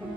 Good.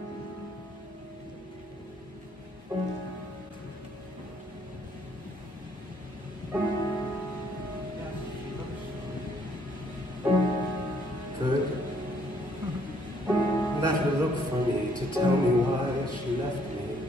Let her look for me to tell me why she left me,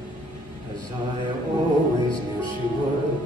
as I always knew she would.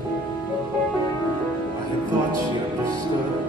I had thought she understood.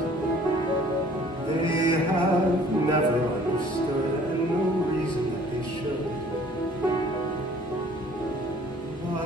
They have never understood,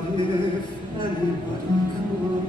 if anybody could,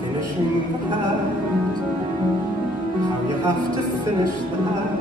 finishing the hat, how you have to finish the hat,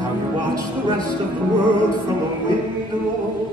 how you watch the rest of the world from a window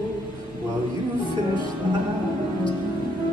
while you finish the hat,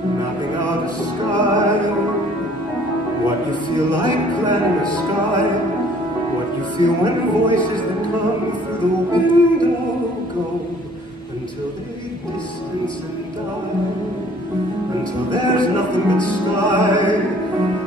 mapping out a sky, what you feel like planning a sky, you feel when voices that come through the window go until they distance and die, until there's nothing but sky,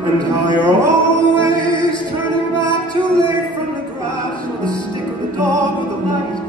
and how you're always turning back too late from the grass or the stick or the dog or the light,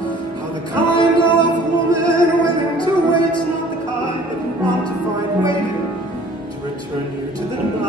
how the kind of woman willing to wait's not the kind that you want to find waiting to return you to the night,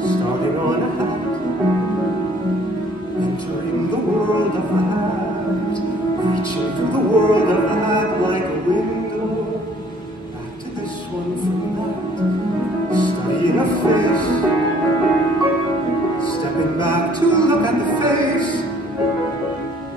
starting on a hat, entering the world of the reaching through the world of the like a window, back to this one from that, studying a face, stepping back to look at the face,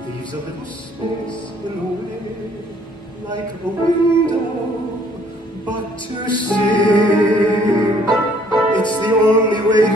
leaves a little space in the way, like a window, but to see.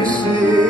sei.